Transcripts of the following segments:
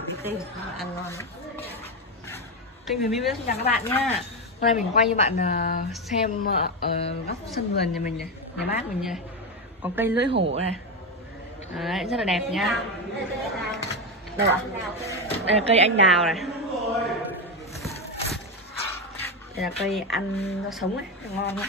phải biết tên ăn ngon lắm. Kênh Huyền My xin chào các bạn nha Hôm nay mình quay cho bạn ờ, xem ở góc sân vườn nhà mình này Nhà bác mình này. Có cây lưỡi hổ này. Đấy, rất là đẹp nha Đâu ạ? Đây là cây anh đào này. Đây là cây ăn rau sống này, ngon lắm.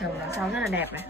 Trồng đằng sau rất là đẹp này.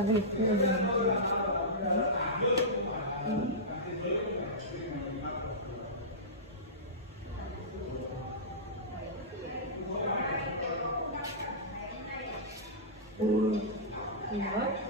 Hazır ettim. Thank you.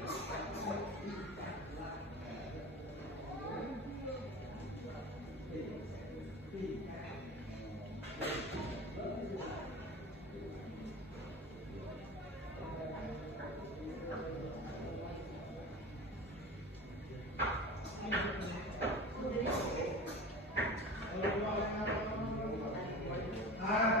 Ah!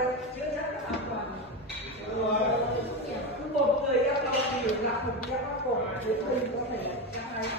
là phần chắc nó còn đến có thể chắc hay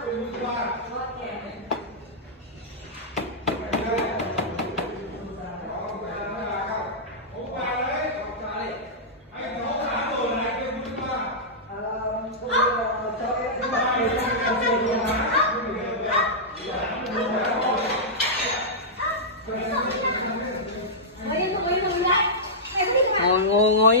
ngồi ngồi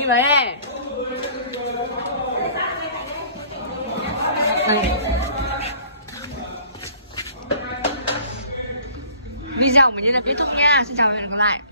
video mình như là kết thúc nha. Xin chào và hẹn gặp lại.